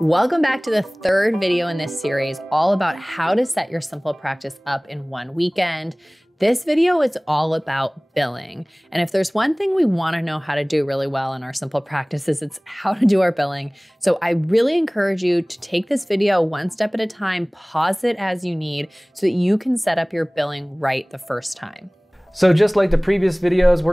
Welcome back to the third video in this series, all about how to set your simple practice up in one weekend. This video is all about billing. And if there's one thing we want to know how to do really well in our simple practices, it's how to do our billing. So I really encourage you to take this video one step at a time, pause it as you need so that you can set up your billing right the first time. So just like the previous videos, we're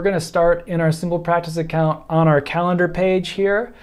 gonna start in our Simple Practice account on our calendar page here.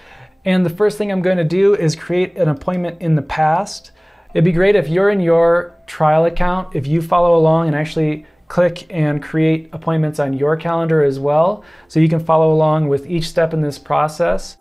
And the first thing I'm going to do is create an appointment in the past. It'd be great if you're in your trial account, if you follow along and actually click and create appointments on your calendar as well, so you can follow along with each step in this process.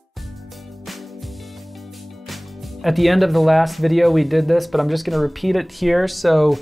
At the end of the last video we did this, but I'm just gonna repeat it here. So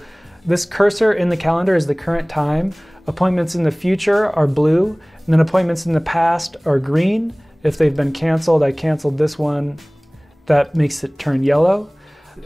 this cursor in the calendar is the current time. Appointments in the future are blue, and then appointments in the past are green. If they've been canceled, I canceled this one. That makes it turn yellow.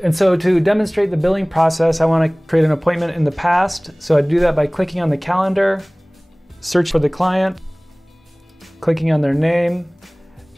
And so to demonstrate the billing process, I want to create an appointment in the past. So I do that by clicking on the calendar, search for the client, clicking on their name.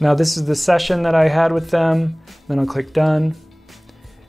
Now this is the session that I had with them. Then I'll click done.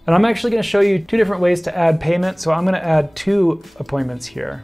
And I'm actually going to show you two different ways to add payment. So I'm going to add two appointments here.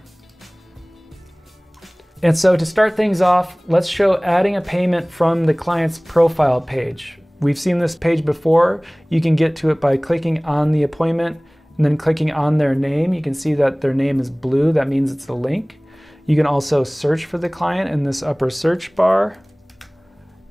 And so to start things off, let's show adding a payment from the client's profile page. We've seen this page before. You can get to it by clicking on the appointment and then clicking on their name. You can see that their name is blue. That means it's the link. You can also search for the client in this upper search bar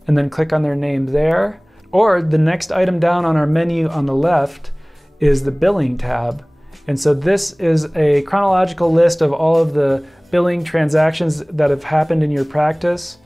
and then click on their name there. Or the next item down on our menu on the left is the billing tab. And so this is a chronological list of all of the billing transactions that have happened in your practice.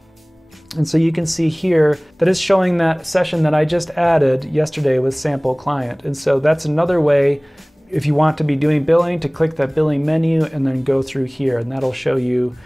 And so you can see here that it's showing that session that I just added yesterday with sample client. And so that's another way if you want to be doing billing to click that billing menu and then go through here and that'll show you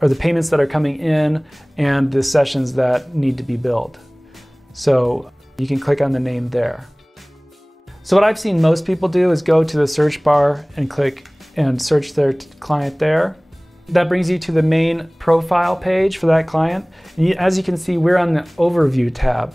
are the payments that are coming in and the sessions that need to be billed. So you can click on the name there. So what I've seen most people do is go to the search bar and click and search their client there. That brings you to the main profile page for that client. And as you can see, we're on the overview tab.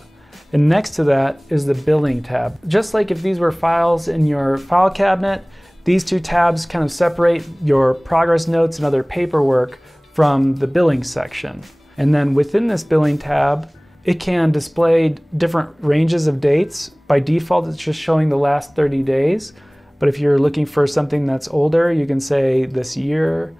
And next to that is the billing tab. Just like if these were files in your file cabinet, these two tabs kind of separate your progress notes and other paperwork from the billing section. And then within this billing tab, it can display different ranges of dates. By default, it's just showing the last 30 days. But if you're looking for something that's older, you can say this year,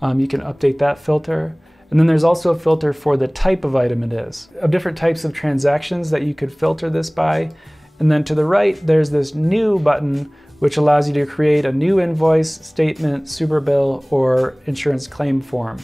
um, you can update that filter. And then there's also a filter for the type of item it is, of different types of transactions that you could filter this by. And then to the right, there's this new button, which allows you to create a new invoice, statement, super bill, or insurance claim form.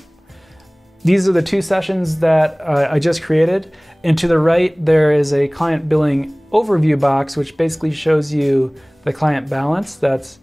These are the two sessions that uh, I just created. And to the right, there is a client billing overview box, which basically shows you the client balance. That's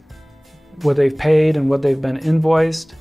what they've paid and what they've been invoiced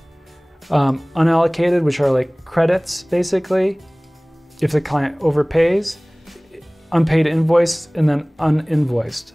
um, unallocated, which are like credits basically, if the client overpays, unpaid invoice, and then uninvoiced.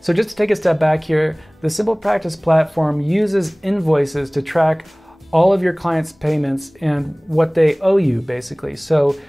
So just to take a step back here, the Simple Practice platform uses invoices to track all of your clients' payments and what they owe you basically. So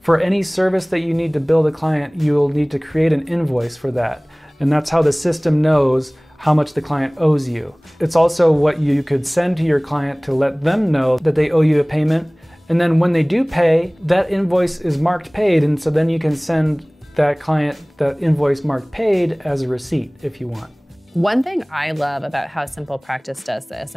for any service that you need to bill a client, you'll need to create an invoice for that. And that's how the system knows how much the client owes you. It's also what you could send to your client to let them know that they owe you a payment. And then when they do pay, that invoice is marked paid. And so then you can send that client that invoice marked paid as a receipt if you want. One thing I love about how Simple Practice does this,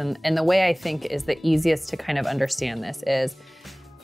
and, and the way I think is the easiest to kind of understand this, is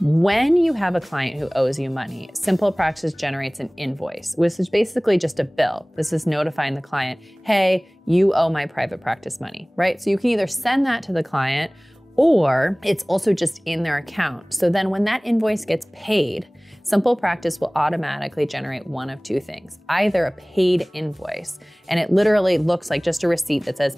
when you have a client who owes you money, Simple Practice generates an invoice, which is basically just a bill. This is notifying the client, hey, you owe my private practice money, right? So you can either send that to the client or it's also just in their account. So then when that invoice gets paid, Simple Practice will automatically generate one of two things either a paid invoice, and it literally looks like just a receipt that says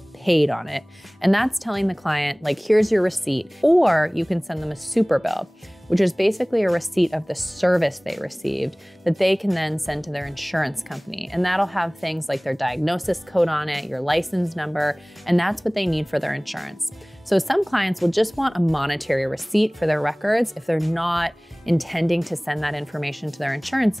paid on it. And that's telling the client, like, here's your receipt, or you can send them a super bill which is basically a receipt of the service they received that they can then send to their insurance company. And that'll have things like their diagnosis code on it, your license number, and that's what they need for their insurance. So some clients will just want a monetary receipt for their records if they're not intending to send that information to their insurance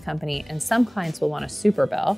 company, and some clients will want a super bill.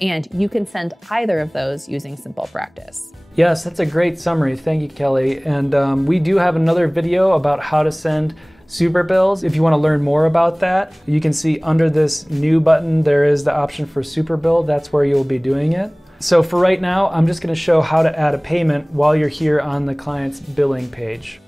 And you can send either of those using Simple Practice. Yes, that's a great summary. Thank you, Kelley. And um, we do have another video about how to send super bills. If you want to learn more about that, you can see under this new button, there is the option for super bill. That's where you'll be doing it. So for right now, I'm just going to show how to add a payment while you're here on the client's billing page.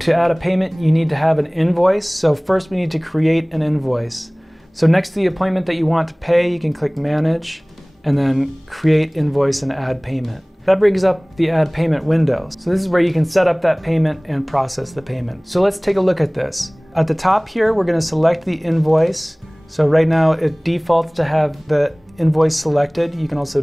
To add a payment, you need to have an invoice. So first we need to create an invoice. So next to the appointment that you want to pay, you can click Manage and then Create Invoice and Add Payment. That brings up the Add Payment window. So this is where you can set up that payment and process the payment. So let's take a look at this. At the top here, we're going to select the invoice. So right now it defaults to have the invoice selected. You can also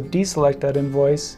deselect that invoice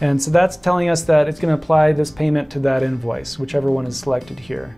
and so that's telling us that it's going to apply this payment to that invoice, whichever one is selected here.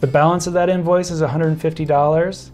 The balance of that invoice is $150.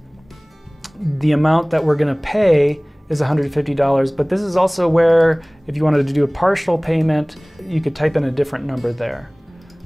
The amount that we're going to pay is $150, but this is also where if you wanted to do a partial payment, you could type in a different number there.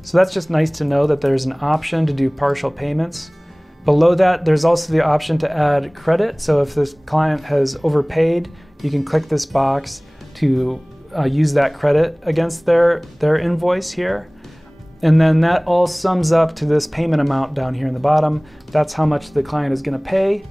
So that's just nice to know that there's an option to do partial payments. Below that, there's also the option to add credit. So if this client has overpaid, you can click this box to uh, use that credit against their, their invoice here. And then that all sums up to this payment amount down here in the bottom. That's how much the client is gonna pay,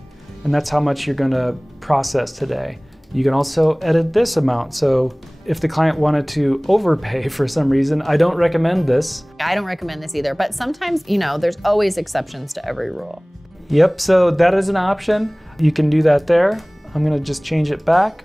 and that's how much you're gonna process today. You can also edit this amount. So if the client wanted to overpay for some reason, I don't recommend this. I don't recommend this either, but sometimes, you know, there's always exceptions to every rule. Yep, so that is an option. You can do that there. I'm gonna just change it back.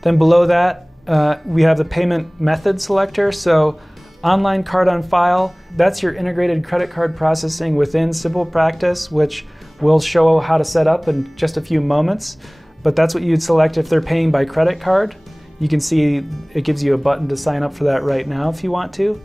Then below that, uh, we have the payment method selector. So online card on file, that's your integrated credit card processing within Simple Practice, which we'll show how to set up in just a few moments. But that's what you'd select if they're paying by credit card. You can see it gives you a button to sign up for that right now if you want to.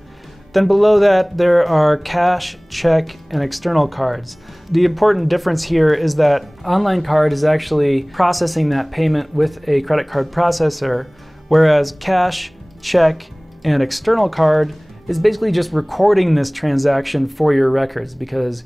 Then below that, there are cash, check, and external cards. The important difference here is that online card is actually processing that payment with a credit card processor, Whereas cash, check, and external card is basically just recording this transaction for your records because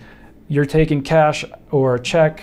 you're taking cash or a check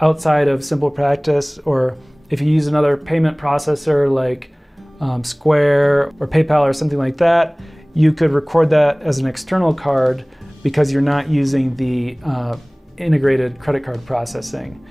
outside of Simple Practice, or if you use another payment processor like um, Square or PayPal or something like that, you could record that as an external card because you're not using the uh, integrated credit card processing.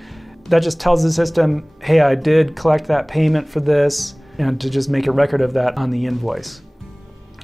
That just tells the system, hey, I did collect that payment for this and to just make a record of that on the invoice.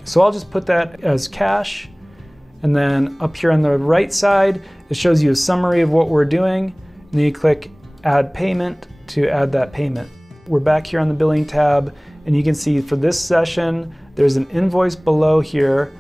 So I'll just put that as cash. And then up here on the right side, it shows you a summary of what we're doing. And then you click add payment to add that payment. We're back here on the billing tab and you can see for this session, there's an invoice below here.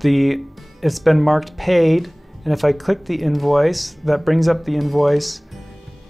The, it's been marked paid. And if I click the invoice, that brings up the invoice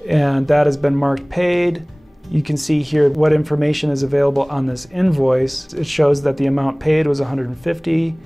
and that has been marked paid. You can see here what information is available on this invoice. It shows that the amount paid was 150 and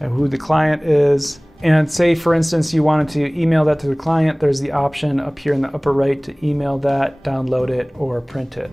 who the client is. And say, for instance, you wanted to email that to the client, there's the option up here in the upper right to email that, download it, or print it.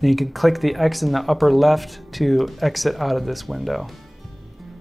Then you can click the X in the upper left to exit out of this window.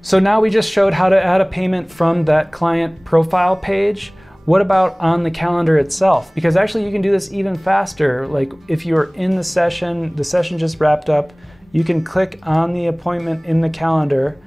So now we just showed how to add a payment from that client profile page. What about on the calendar itself? Because actually you can do this even faster. Like if you're in the session, the session just wrapped up, you can click on the appointment in the calendar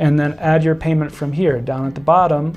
and then add your payment from here. Down at the bottom,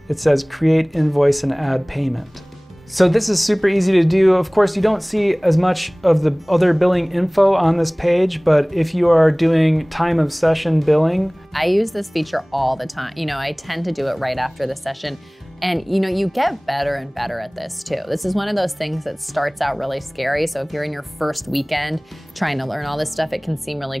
it says create invoice and add payment. So this is super easy to do. Of course, you don't see as much of the other billing info on this page, but if you are doing time of session billing. I use this feature all the time. You know, I tend to do it right after the session. And you know, you get better and better at this too. This is one of those things that starts out really scary. So if you're in your first weekend trying to learn all this stuff, it can seem really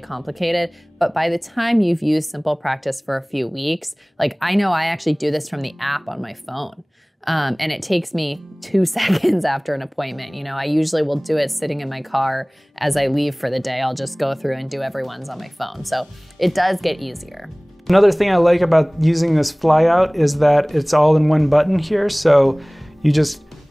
complicated. But by the time you've used Simple Practice for a few weeks, like I know I actually do this from the app on my phone. Um, and it takes me two seconds after an appointment. You know, I usually will do it sitting in my car as I leave for the day. I'll just go through and do everyone's on my phone. So it does get easier. Another thing I like about using this flyout is that it's all in one button here. So you just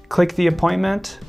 click the appointment,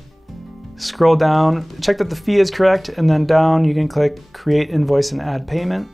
scroll down, check that the fee is correct, and then down you can click create invoice and add payment.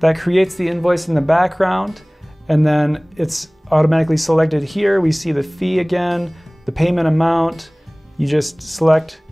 That creates the invoice in the background, and then it's automatically selected here. We see the fee again, the payment amount, you just select,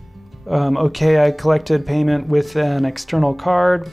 um, okay, I collected payment with an external card,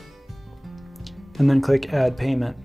and then click add payment.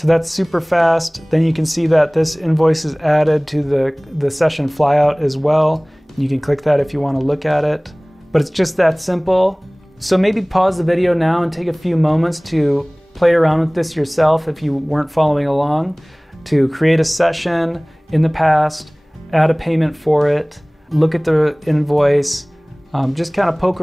So that's super fast. Then you can see that this invoice is added to the, the session flyout as well. You can click that if you want to look at it. But it's just that simple. So maybe pause the video now and take a few moments to play around with this yourself if you weren't following along, to create a session in the past, add a payment for it, look at the invoice, um, just kind of poke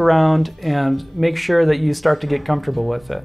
around and make sure that you start to get comfortable with it.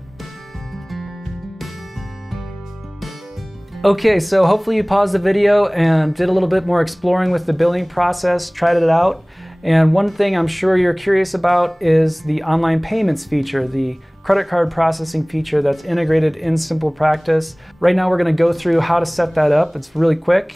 Okay, so hopefully you paused the video and did a little bit more exploring with the billing process, tried it out. And one thing I'm sure you're curious about is the online payments feature, the credit card processing feature that's integrated in Simple Practice. Right now we're gonna go through how to set that up. It's really quick.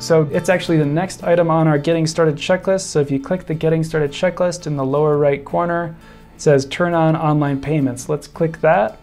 So it's actually the next item on our Getting Started checklist. So if you click the Getting Started checklist in the lower right corner, it says Turn on Online Payments. Let's click that.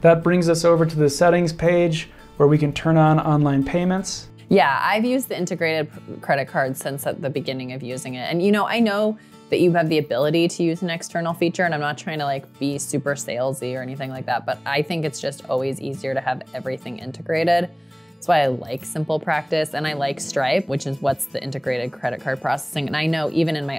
That brings us over to the settings page where we can turn on online payments. Yeah, I've used the integrated credit card since the beginning of using it. And you know, I know that you have the ability to use an external feature and I'm not trying to like be super salesy or anything like that, but I think it's just always easier to have everything integrated. That's why I like Simple Practice and I like Stripe, which is what's the integrated credit card processing. And I know even in my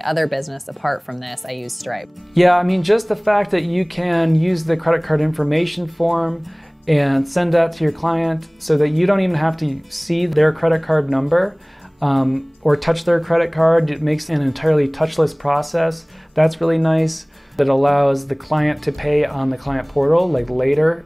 other business, apart from this, I use Stripe. Yeah, I mean, just the fact that you can use the credit card information form and send that to your client so that you don't even have to see their credit card number um, or touch their credit card. It makes an entirely touchless process. That's really nice. That allows the client to pay on the client portal like later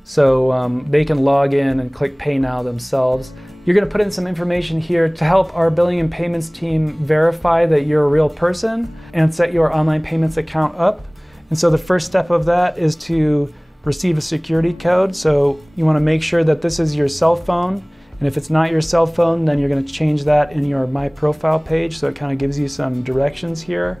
so um, they can log in and click pay now themselves. You're gonna put in some information here to help our billing and payments team verify that you're a real person and set your online payments account up. And so the first step of that is to receive a security code. So you wanna make sure that this is your cell phone. And if it's not your cell phone, then you're gonna change that in your My Profile page. So it kind of gives you some directions here.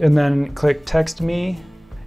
And then click Text Me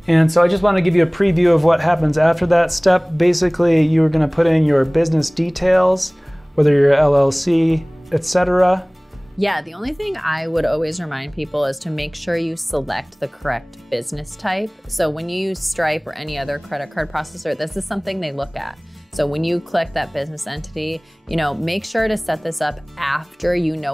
and so I just want to give you a preview of what happens after that step. Basically, you're going to put in your business details, whether you're LLC, etc. Yeah, the only thing I would always remind people is to make sure you select the correct business type. So when you use Stripe or any other credit card processor, this is something they look at. So when you click that business entity, you know, make sure to set this up after you know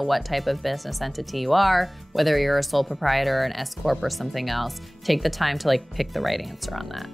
what type of business entity you are, whether you're a sole proprietor, an S corp or something else. Take the time to like pick the right answer on that.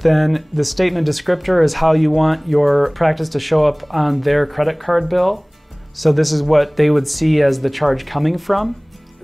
Then the statement descriptor is how you want your practice to show up on their credit card bill. So this is what they would see as the charge coming from.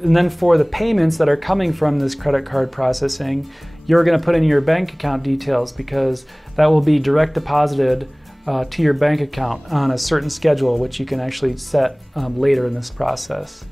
And then for the payments that are coming from this credit card processing, you're going to put in your bank account details because that will be direct deposited uh, to your bank account on a certain schedule, which you can actually set um, later in this process.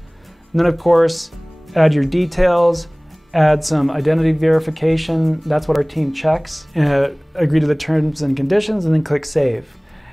And then, of course, add your details, add some identity verification. That's what our team checks. Uh, agree to the terms and conditions, and then click Save.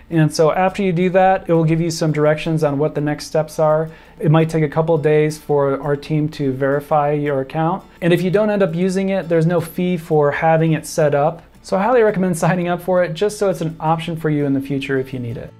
And so after you do that, it will give you some directions on what the next steps are. It might take a couple days for our team to verify your account. And if you don't end up using it, there's no fee for having it set up. So I highly recommend signing up for it just so it's an option for you in the future if you need it.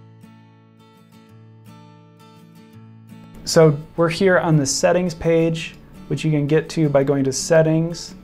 So we're here on the settings page, which you can get to by going to settings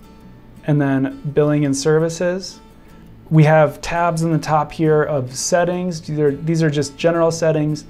and then billing and services. We have tabs in the top here of settings. These are, just general settings,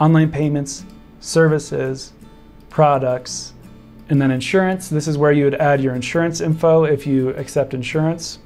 online payments, services, products, and then insurance. This is where you would add your insurance info if you accept insurance,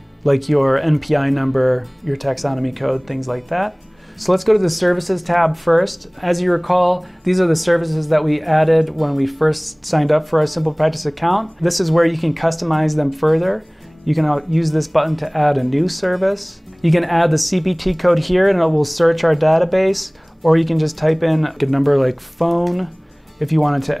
like your NPI number, your taxonomy code, things like that. So let's go to the services tab first. As you recall, these are the services that we added when we first signed up for our Simple Practice account. This is where you can customize them further. You can uh, use this button to add a new service. You can add the CPT code here and it will search our database, or you can just type in a number like phone if you wanted to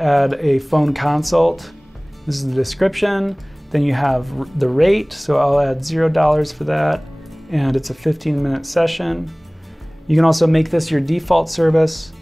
add a phone consult. This is the description. Then you have the rate, so I'll add $0 for that, and it's a 15 minute session. You can also make this your default service,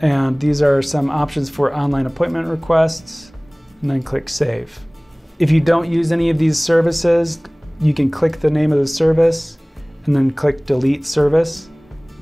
and these are some options for online appointment requests, and then click Save. If you don't use any of these services, you can click the name of the service and then click delete service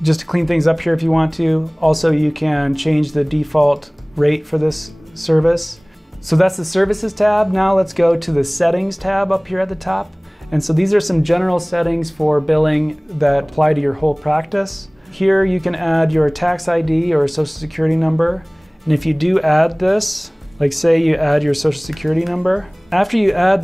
just to clean things up here if you want to. Also, you can change the default rate for this service. So that's the services tab. Now let's go to the settings tab up here at the top. And so these are some general settings for billing that apply to your whole practice. Here you can add your tax ID or social security number. And if you do add this, like say you add your social security number, after you add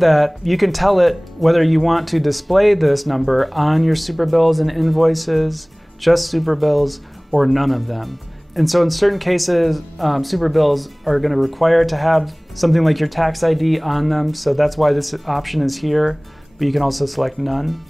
that, you can tell it whether you want to display this number on your super bills and invoices, just super bills, or none of them. And so in certain cases, um, super bills are going to require to have something like your tax ID on them. So that's why this option is here, but you can also select none.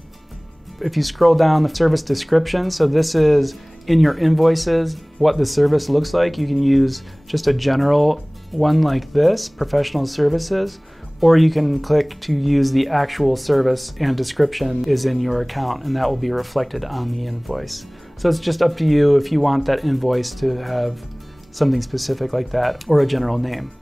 If you scroll down the service description, so this is in your invoices, what the service looks like. You can use just a general one like this, professional services, or you can click to use the actual service and description is in your account and that will be reflected on the invoice. So it's just up to you if you want that invoice to have something specific like that or a general name.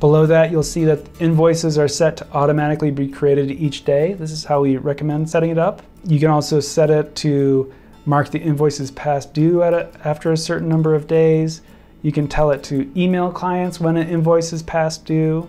Below that, you'll see that invoices are set to automatically be created each day. This is how we recommend setting it up. You can also set it to mark the invoices past due a, after a certain number of days. You can tell it to email clients when an invoice is past due.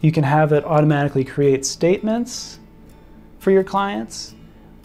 You can have it automatically create statements for your clients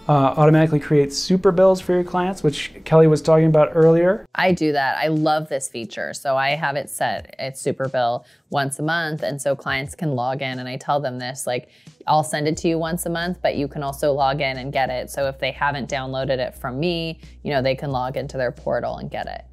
uh, automatically create super bills for your clients, which Kelley was talking about earlier. I do that. I love this feature. So I have it set at super bill once a month. And so clients can log in and I tell them this like, I'll send it to you once a month, but you can also log in and get it. So if they haven't downloaded it from me, you know, they can log into their portal and get it.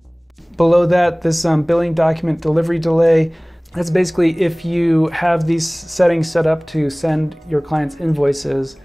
Below that, this um, billing document delivery delay. That's basically if you have these settings set up to send your clients invoices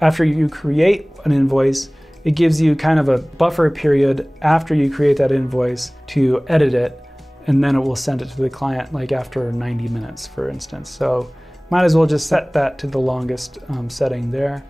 after you create an invoice, it gives you kind of a buffer period after you create that invoice to edit it, and then it will send it to the client like after 90 minutes, for instance. So might as well just set that to the longest um, setting there.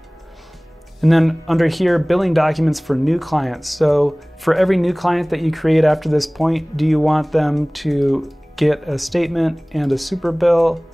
And then under here, billing documents for new clients. So for every new client that you create after this point, do you want them to get a statement and a super bill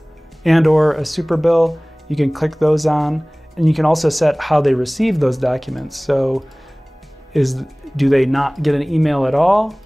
and or a super bill? You can click those on and you can also set how they receive those documents. So is do they not get an email at all?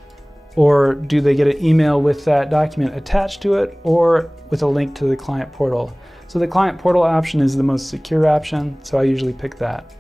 Or do they get an email with that document attached to it or with a link to the client portal? So the client portal option is the most secure option, so I usually pick that.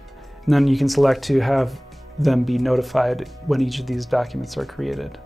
And then you can select to have them be notified when each of these documents are created.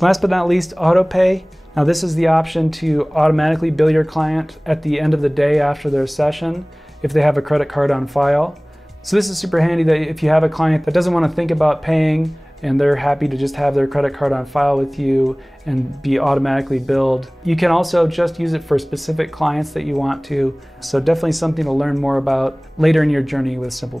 Last but not least, autopay. Now this is the option to automatically bill your client at the end of the day after their session if they have a credit card on file. So this is super handy that if you have a client that doesn't want to think about paying and they're happy to just have their credit card on file with you and be automatically billed. You can also just use it for specific clients that you want to. So definitely something to learn more about later in your journey with Simple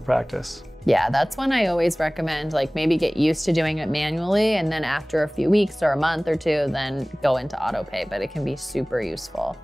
Practice. Yeah, that's one I always recommend like maybe get used to doing it manually and then after a few weeks or a month or two, then go into autopay, but it can be super useful.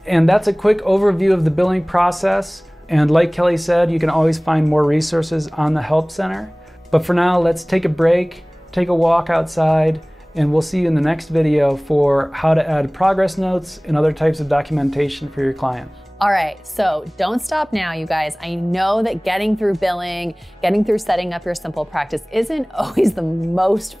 And that's a quick overview of the billing process. And like Kelley said, you can always find more resources on the Help Center. But for now, let's take a break, take a walk outside, and we'll see you in the next video for how to add progress notes and other types of documentation for your clients. All right, so don't stop now, you guys. I know that getting through billing, getting through setting up your simple practice isn't always the most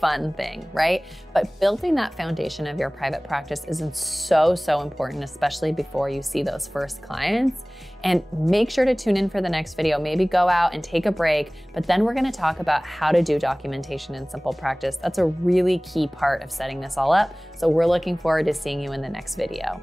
fun thing, right? But building that foundation of your private practice isn't so, so important, especially before you see those first clients. And make sure to tune in for the next video. Maybe go out and take a break, but then we're gonna talk about how to do documentation in simple practice. That's a really key part of setting this all up. So we're looking forward to seeing you in the next video.